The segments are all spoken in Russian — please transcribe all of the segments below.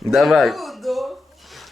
Давай.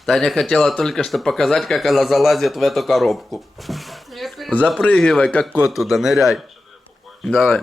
Таня хотела только что показать, как она залазит в эту коробку. Запрыгивай, как кот туда, ныряй. Давай.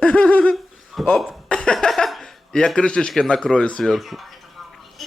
Оп. Я крышечкой накрою сверху.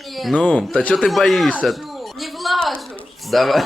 Нет. Ну, да не чё ты боишься? Не влажу. Давай.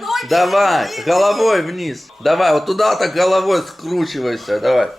Ноги Давай, головой вниз. Давай, вот туда так головой скручивайся. Давай.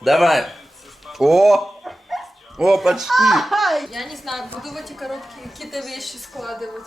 Давай. О! О, почти. Я не знаю, буду в эти коробки какие-то вещи складывать.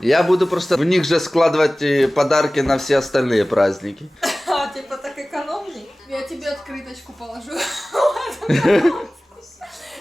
Я буду просто в них же складывать подарки на все остальные праздники. А, типа так экономней? Я тебе открыточку положу.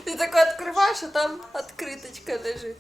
Ты такой открываешь, а там открыточка лежит.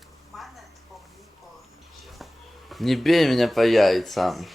Не бей меня по яйцам.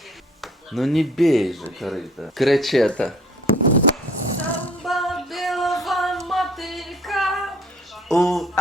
Ну не бей же, корыто. Кречета.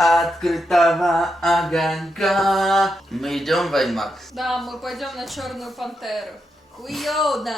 Открытого огонька. Мы идем в IMAX. Да, мы пойдем на черную пантеру. Уйода.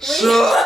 Что?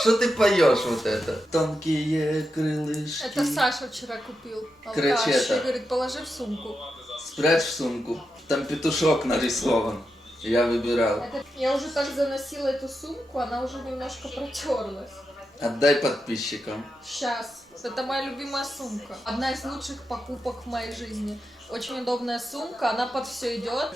Что ты поешь вот это? Тонкие крылышки. Это Саша вчера купил. Кречета. И говорит, положи в сумку. Спрячь в сумку. Там петушок нарисован. Я выбирал. Это- Я уже так заносила эту сумку, она уже немножко протерлась. Отдай подписчикам. Сейчас. Это моя любимая сумка. Одна из лучших покупок в моей жизни. Очень удобная сумка, она под все идет.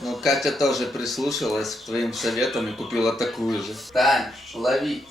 Ну, Катя тоже прислушалась к твоим советам и купила такую же. Тань, лови.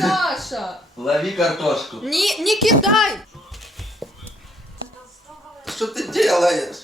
Саша! Лови картошку. Не, не кидай! Что ты делаешь?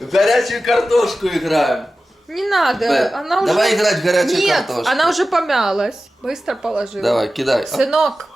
В горячую картошку играем. Не надо, Б, она уже... давай играть в горячую Нет, картошку. она уже помялась. Быстро положила. Давай, кидай. Синок,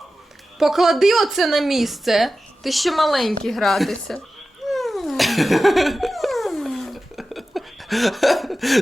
поклади оце на місце. Ти ще маленький гратися.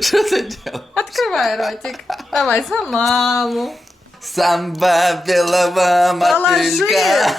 Что ты делаешь? Открывай ротик. Давай за маму. Самба белого мотылька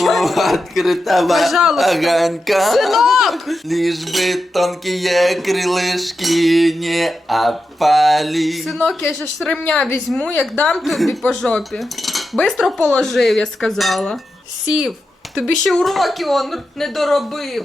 у открытого Пожалуйста. огонька. Синок! Лишь бы тонкие крылышки не опали. Синок, я ще ремня візьму, як дам тобі по жопі. Бистро положив, я сказала. Сів. Тобі ще уроки он не доробив.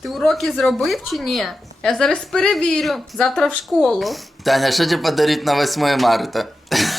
Ти уроки зробив чи ні? Я зараз перевірю. Завтра в школу. Таня, что тебе подарить на 8 марта?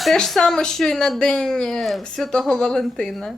Те ж саме, що і на День е, Святого Валентина.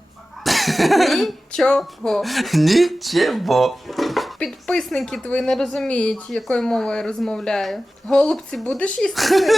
Нічого. Ничего. Підписники твої не розуміють, якою мовою я розмовляю. Голубці будеш їсти?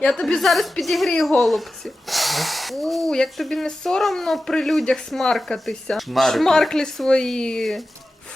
Я тобі зараз підігрію голубці. У, як тобі не соромно при людях смаркатися. Шмаркли. Шмарклі свої.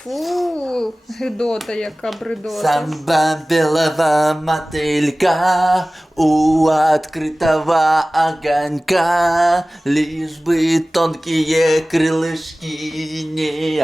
Фу, гидота, яка бредота. Самба белого мотылька у открытого огонька Лишь бы тонкие крылышки не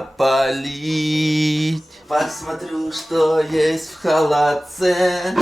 опалить Посмотрю, что есть в халатце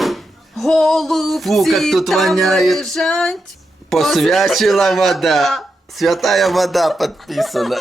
Голубці Фу, как тут там воняет. лежать. Посвячила вода Святая вода подписана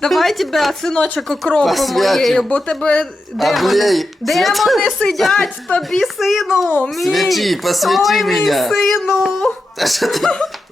Давай тебе, синочок, окропи Посвятим. моєю, бо тебе демони, Облей. демони сидять в тобі, сину. Мій. Святі, посвяти Ой, мій мене. сину. Та що ти?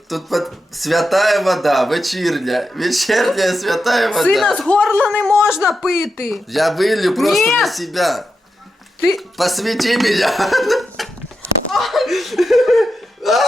Тут под... святая вода, вечірня, вечірня святая вода. Сина з горла не можна пити. Я вылью просто Нет! на себя. Ти Посвети меня. А,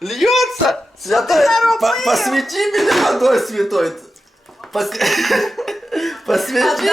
льется! Святая, по- посвети меня водой святой. Пос- Посвети.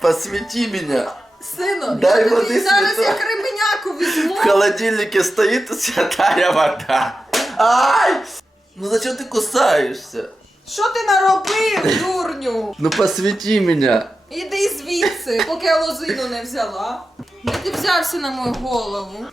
Посвети меня. сину, Дай я тобі води зараз святої. як рибеняку візьму. В холодильнике стоит святая вода. Ай! Ну зачем ты кусаешься? Що ти наробив, дурню? Ну посвети меня. Іди звідси, поки я лозину не взяла. Де ти взявся на мою голову?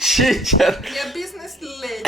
Читер. Я бізнес-леді.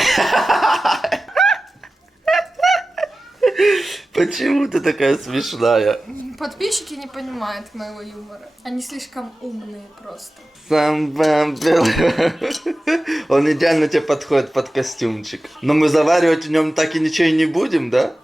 Почему ты такая смешная? Подписчики не понимают моего юмора. Они слишком умные просто. Сам бам бел. Он идеально тебе подходит под костюмчик. Но мы заваривать в нем так и ничего и не будем, да?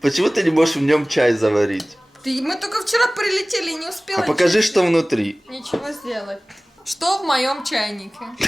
Почему ты не можешь в нем чай заварить? Ты мы только вчера прилетели и не успела А покажи, что внутри. ничего сделать. Что в моем чайнике?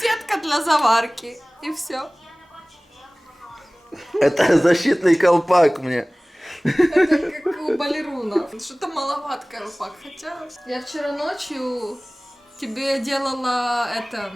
Сетка для заварки. И все. Это защитный колпак мне. Это как у балерунов. Что-то маловат колпак. Хотя я вчера ночью тебе делала это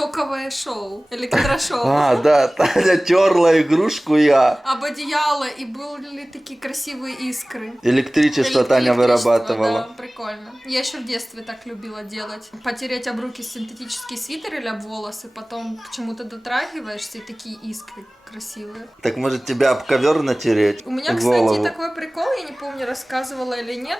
токовое шоу, электрошоу. А, да, Таня терла игрушку я. Об одеяло, и были такие красивые искры. Электричество Таня вырабатывала. Да, прикольно. Я еще в детстве так любила делать. Потереть об руки синтетический свитер или об волосы, потом к чему-то дотрагиваешься, и такие искры красивые. Так может тебя об ковер натереть? У меня, кстати, такой прикол, я не помню, рассказывала или нет,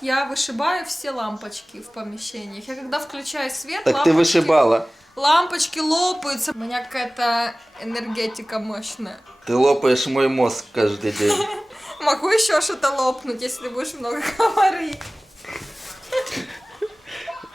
я вышибаю все лампочки в помещениях. Я когда включаю свет, Так ты лампочки- вышибала. Лампочки лопаются. У меня какая-то энергетика мощная. Ты лопаешь мой мозг каждый день. Могу еще что-то лопнуть, если будешь много говорить.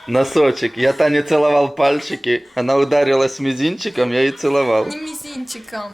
Носочек. Я Тане целовал пальчики. Она ударилась мизинчиком, я ей целовал. Не мизинчиком,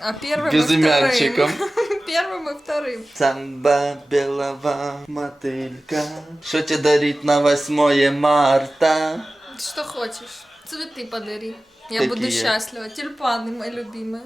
а первым Безымянчиком. и вторым. Первым и вторым. Самба белого мотылька. Что тебе дарить на 8 марта? Что хочешь? Цветы подари. Я Какие? буду счастлива. Тюльпаны мои любимые.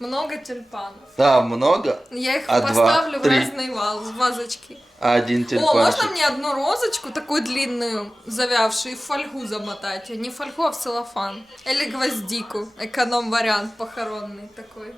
Много тюльпанов. Да, много. Я их А два, поставлю три. в разные ваз- вазочки. А один О, тюльпанчик. можно мне одну розочку, такую длинную, завявшую, и в фольгу замотать? Не в фольгу, а в целлофан. Или гвоздику. Эконом-вариант похоронный такой.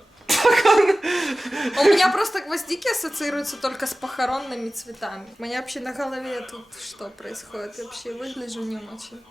У меня просто гвоздики ассоциируются только с похоронными цветами. У меня вообще на голове тут что происходит? Я вообще выгляжу не очень.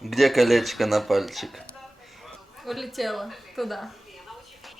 Где колечко на пальчик? Улетела туда.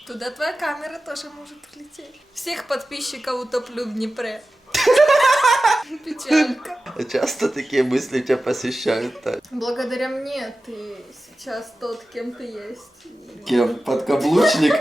Туда твоя камера тоже может улететь. Всех подписчиков утоплю в Днепре. Печалька. А Часто такие мысли тебя посещают, Тань? Благодаря мне ты сейчас тот, кем ты есть. Кем? Подкаблучник?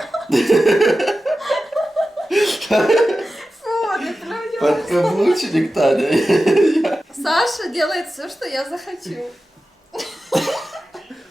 Фу, ты. Подкаблучник, Таня. Саша делает все, что я захочу.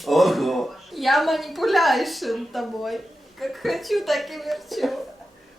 Ого. Я манипуляйшн тобой. Как хочу, так и верчу.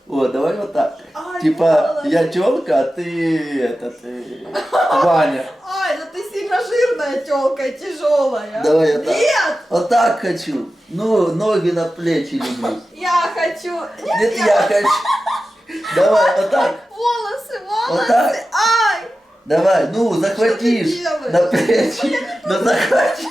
О, давай вот так. Ай, Типа, молодец. я тёлка, а ты, это, ты, Ваня. Ай, да ты сильно жирная телка и тяжелая. Давай я так. Нет, Вот так хочу. Ну, ноги на плечи люблю. я хочу. Нет, Нет, я хочу. Давай, вот так. Волосы, волосы. Вот так. Ай, Давай, ну, захватишь делаешь? на плечи. Ну, захвати.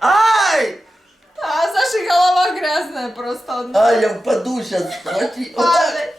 Ай! а Саши голова грязная просто. Он... Ай, я упаду сейчас. Вот так. Падает.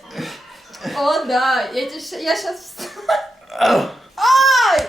О, да, я, тебе ща- я сейчас... Ай!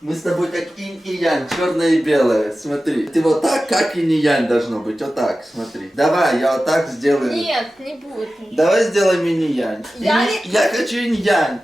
Мы с тобой как инь и янь, черное и белое. Смотри. Ты вот так, как инь и янь должно быть. Вот так, смотри. Давай, я вот так сделаю. Нет, не будет. Давай сделаем инь-янь. Я Инь- я хочу инь-янь.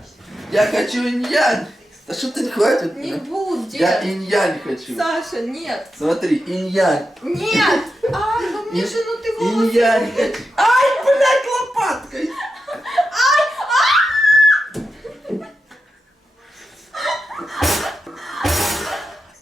Я хочу инь-янь. Да что ты не хватит? Не мне? будет. Я инь-янь хочу. Саша, нет. Смотри, инь-янь. Нет! Ай, ну мне же, ну ты волосы... Инь-янь хочу. Ай, блядь, лопаткой.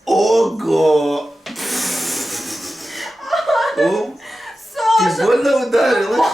Ого! О, Ты Саша, больно ударила?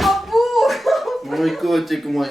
обух! Мой котик мой.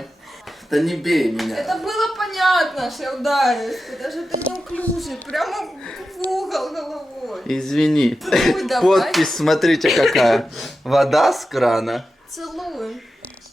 Да не бей меня. Это было понятно, что я ударилась. Даже ты неуклюжий, прямо в угол головой. Извини. Ой, давай. Подпись, смотрите какая. Вода с крана. Целую.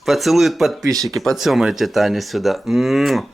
Поцелуют подписчики. Подсемайте Тане сюда. М.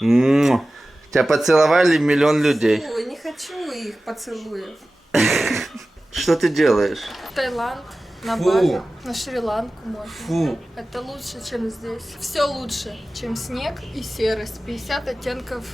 М. Тебя поцеловали миллион людей. Ой, не хочу их поцелуев. Что ты делаешь? Таиланд, на Фу. Бали, на Шри-Ланку можно. Фу. Это лучше, чем здесь. Все лучше, чем снег и серость. 50 оттенков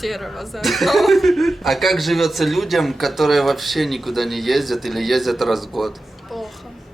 серого за. А как живется людям, которые вообще никуда не ездят или ездят раз в год Плохо.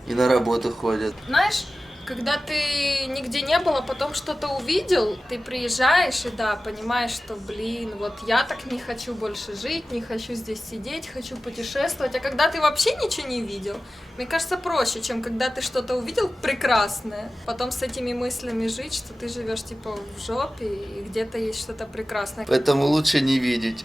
и на работу ходят? Знаешь, когда ты нигде не был, а потом что-то увидел, ты приезжаешь и да, понимаешь, что, блин, вот я так не хочу больше жить, не хочу здесь сидеть, хочу путешествовать. А когда ты вообще ничего не видел, мне кажется, проще, чем когда ты что-то увидел прекрасное, потом с этими мыслями жить, что ты живешь типа в жопе и где-то есть что-то прекрасное. Поэтому лучше не видеть.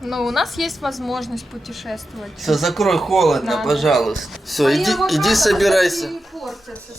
Но у нас есть возможность путешествовать. Все, закрой холодно, Надо. пожалуйста. Все, Мои иди, иди собирайся. портятся,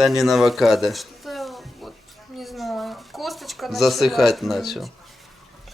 смотрите. Танин авокадо. Что-то вот не знаю. Косточка начала Засыхать начал.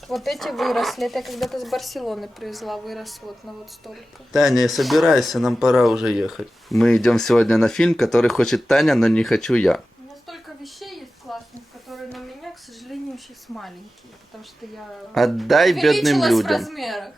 Вот эти выросли. Это я когда-то с Барселоны привезла. Вырос вот на вот столько. Таня, собирайся, нам пора уже ехать. Мы идем сегодня на фильм, который хочет Таня, но не хочу я. У меня столько вещей есть классных, которые на меня, к сожалению, сейчас маленькие. Потому что я Отдай бедным увеличилась в людям. размерах.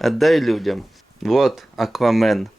Отдай людям. Вот Аквамен,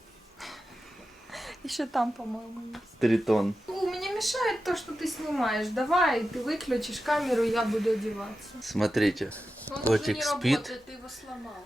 Еще там, по-моему, есть. Тритон. У меня мешает то, что ты снимаешь. Давай, ты выключишь камеру, я буду одеваться. Смотрите. Он Котик уже не спит. работает, ты его сломал.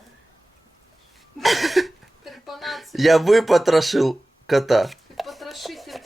Трепанация, Я выпотрошил кота. ты потрошитель.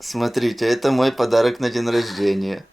Смотрите, это мой подарок на день рождения.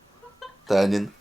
Танин.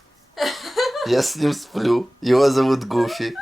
Я с ним сплю. Его зовут Гуфи.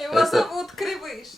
Его Это- зовут.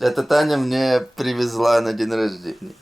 Это Таня мне привезла на день рождения.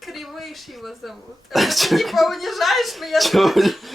Кривыш его зовут. Это ты типа унижаешь меня? Чего,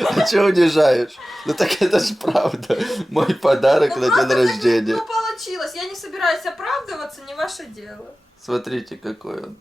а чего унижаешь? Ну так это же правда. Мой подарок Ну, на день рождения. Ну получилось. Я не собираюсь оправдываться, не ваше дело. Смотрите, какой он.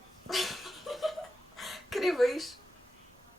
Кривыш.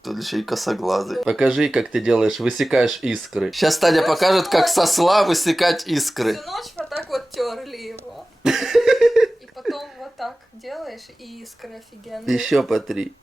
Тут еще и косоглазый. Покажи, как ты делаешь, высекаешь искры. Сейчас Таня Ой, покажет, как сосла высекать искры. Всю ночь вот так вот терли его. И потом вот так делаешь, и искры офигенные. Еще по три.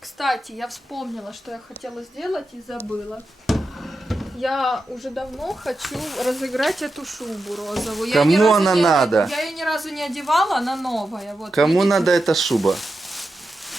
Кстати, я вспомнила, что я хотела сделать и забыла. Я уже давно хочу разыграть эту шубу розовую. Я Кому ни разу она не- надо? Я ее ни разу не одевала, она новая. Вот, Кому видите? надо эта шуба?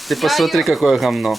Ты Я посмотри, её- какое говно.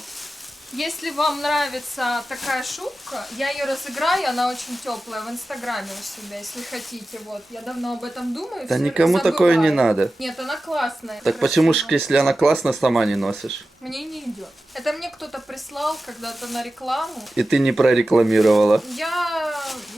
Если вам нравится такая шубка, я ее разыграю, она очень теплая в инстаграме у себя, если хотите. Вот, я давно об этом думаю. Да никому такое не надо. Нет, она классная. Так почему ж, красивая. если она классная, сама не носишь? Мне не идет. Это мне кто-то прислал когда-то на рекламу. И ты не прорекламировала. Я...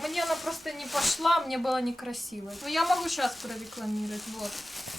Мне она просто не пошла, мне было некрасиво. Но я могу сейчас прорекламировать, вот.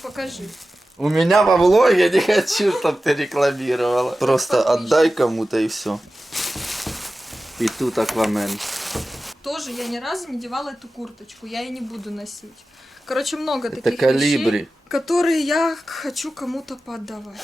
Покажи. У меня во влоге не хочу, чтобы ты рекламировала. Просто отдай кому-то и все. И тут Аквамен. Тоже я ни разу не девала эту курточку, я ее не буду носить. Короче, много Это таких калибри. вещей, которые я хочу кому-то поотдавать.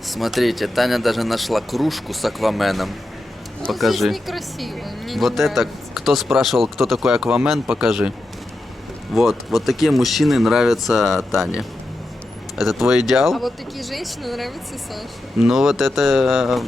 Смотрите, Таня даже нашла кружку с Акваменом. Ну, Покажи. здесь некрасиво, мне не Вот это, нравится. кто спрашивал, кто такой Аквамен, покажи. Вот, вот такие мужчины нравятся Тане. Это твой А идеал? вот такие женщины нравятся Саше. Ну вот это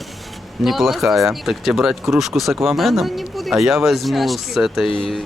Ну, неплохая. не- Так тебе брать кружку с Да, Акваменом? ну, не буду а я возьму чашки. с этой,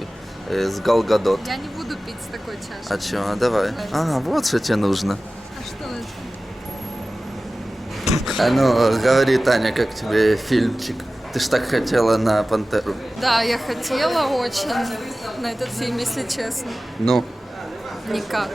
э, с Галгадот. Я не буду пить с такой чашки. А чё, а давай. А, вот что тебе нужно. А что это? А ну, говори, Таня, как тебе фильмчик? Ты ж так хотела на Пантеру. Да, я хотела очень на этот фильм, если честно. Ну, Никак.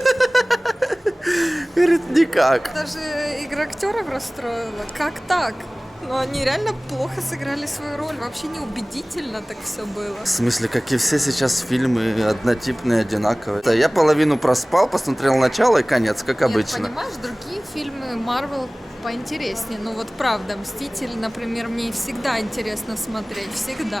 никак. Даже игра актеров расстроила. Как так? Ну, они реально плохо сыграли свою роль. Вообще неубедительно так все было. В смысле, как и все сейчас фильмы однотипные, одинаковые. Да, Я половину проспал, посмотрел начало и конец, как Нет, обычно. понимаешь, другие фильмы Марвел поинтереснее. Ну вот правда, Мстители, например, мне всегда интересно смотреть. Всегда.